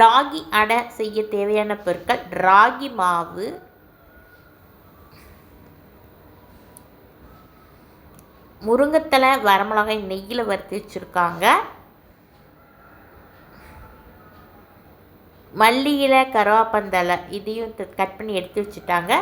ராகி அடை செய்ய தேவையான பொருட்கள் ராகி மாவு முருங்கத்தலை வரமிளகாய் நெய்யில் வறுத்து வச்சுருக்காங்க. மல்லி இலை கருவாப்பந்தலை இதையும் கட் பண்ணி எடுத்து வச்சுட்டாங்க.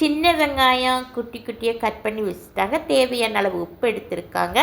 சின்ன வெங்காயம் குட்டி குட்டியாக கட் பண்ணி வச்சுட்டாங்க. தேவையான அளவு உப்பு எடுத்திருக்காங்க.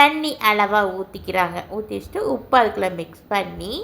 தண்ணி அளவாக ஊற்றிக்கிறாங்க ஊற்றி வச்சுட்டு உப்பு அதுக்குள்ளே மிக்ஸ் பண்ணி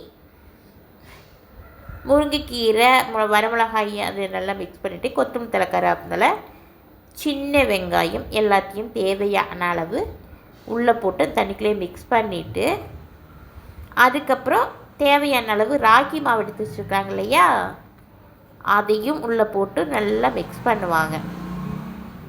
முருங்கைக்கீரை மு- வரமிளகாய் அது நல்லா மிக்ஸ் பண்ணிவிட்டு கொத்தமல்லி தலை சின்ன வெங்காயம் எல்லாத்தையும் தேவையான அளவு உள்ளே போட்டு தண்ணிக்குள்ளே மிக்ஸ் பண்ணிவிட்டு அதுக்கப்புறம் தேவையான அளவு ராகி மாவு எடுத்து வச்சுருக்காங்க இல்லையா? அதையும் உள்ளே போட்டு நல்லா மிக்ஸ் பண்ணுவாங்க.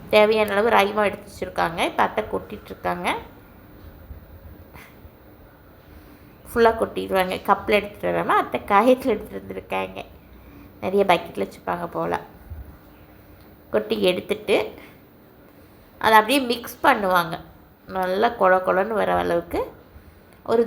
தேவையான அளவு ராகி மாவு எடுத்து வச்சுருக்காங்க. இப்போ அத்தை கொட்டிகிட்ருக்காங்க ஃபுல்லாக கொட்டிடுவாங்க. கப்பில் எடுத்துகிட்டு வராமல் அத்தை காயத்தில் எடுத்துகிட்டு வந்துருக்காங்க. நிறைய பக்கெட்டில் வச்சுப்பாங்க போல். கொட்டி எடுத்துட்டு அதை அப்படியே மிக்ஸ் பண்ணுவாங்க. நல்லா கொல கொலன்னு வர அளவுக்கு. ஒரு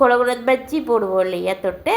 கொல கொழ பஜ்ஜி போடுவோம் இல்லையா தொட்டு?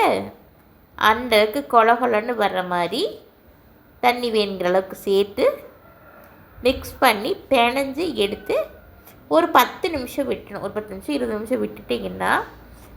அந்த அளவுக்கு கொல கொலன்னு வர்ற மாதிரி தண்ணி வேணுங்கிற அளவுக்கு சேர்த்து மிக்ஸ் பண்ணி பிணைஞ்சு எடுத்து ஒரு பத்து நிமிஷம் விட்டணும். ஒரு பத்து நிமிஷம் இருபது நிமிஷம் விட்டுட்டிங்கன்னா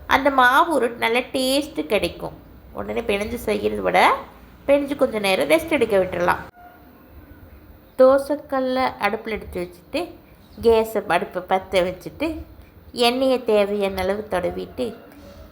அந்த மாவு ஒரு நல்ல டேஸ்ட்டு கிடைக்கும். உடனே பிணைஞ்சு செய்கிறத விட பிணைஞ்சு கொஞ்சம் நேரம் ரெஸ்ட் எடுக்க விட்டுடலாம் தோசைக்கல்ல அடுப்பில் எடுத்து வச்சுட்டு கேஸை அடுப்பை பற்ற வச்சுட்டு எண்ணெயை தேவையான அளவு தடவிட்டு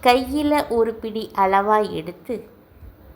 கையில் ஒரு பிடி அளவாக எடுத்து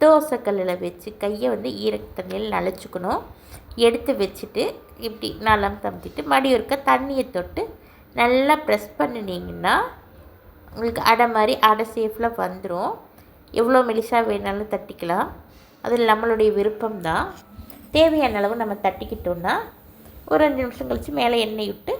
தோசைக்கல்லில் வச்சு கையை வந்து ஈரத்தண்ணியில் நனைச்சிக்கணும். எடுத்து வச்சுட்டு இப்படி நலம் தம்பிட்டு மடி ஒருக்க தண்ணியை தொட்டு நல்லா ப்ரெஸ் பண்ணினீங்கன்னா உங்களுக்கு அடை மாதிரி அடை ஷேஃபில் வந்துடும் எவ்வளோ மெலிசாக வேணாலும் தட்டிக்கலாம். அது நம்மளுடைய விருப்பம்தான். தேவையான அளவு நம்ம தட்டிக்கிட்டோம்னா ஒரு ரெண்டு நிமிஷம் கழித்து மேலே எண்ணெய் விட்டு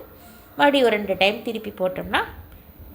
மறுபடியும் ஒரு ரெண்டு டைம் திருப்பி போட்டோம்னா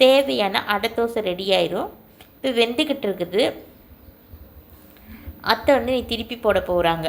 தேவையான அடை தோசை ரெடி ஆயிரும். இப்போ வெந்துக்கிட்டு இருக்குது. அத்தை வந்து நீ திருப்பி போட போகிறாங்க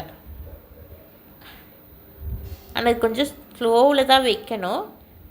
ஆனால் கொஞ்சம் ஸ்லோவில் தான் வைக்கணும்.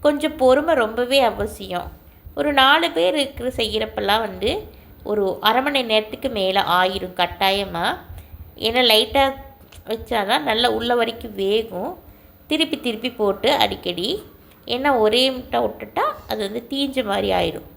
கொஞ்சம் பொறுமை ரொம்பவே அவசியம். ஒரு நாலு பேர் இருக்கிற செய்கிறப்பெல்லாம் வந்து ஒரு அரை மணி நேரத்துக்கு மேலே ஆயிரும் கட்டாயமாக ஏன்னா லைட்டாக வச்சாதான் நல்லா உள்ள வரைக்கும் வேகும். திருப்பி திருப்பி போட்டு அடிக்கடி. ஏன்னா ஒரே முட்டை விட்டுட்டா அது வந்து தீஞ்ச மாதிரி ஆயிரும்.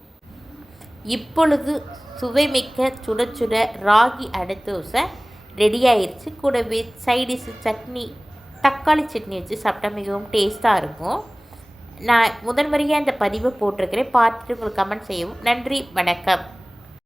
இப்பொழுது சுவைமிக்க சுட சுட ராகி அடை தோசை ரெடி ஆயிடுச்சு கூடவே சைடிஷ் சட்னி தக்காளி சட்னி வச்சு சாப்பிட்டா மிகவும் டேஸ்ட்டாக இருக்கும். நான் முதன் முறையாக இந்த பதிவை போட்டிருக்கிறேன். பார்த்துட்டு உங்களுக்கு கமெண்ட் செய்யவும். நன்றி வணக்கம்.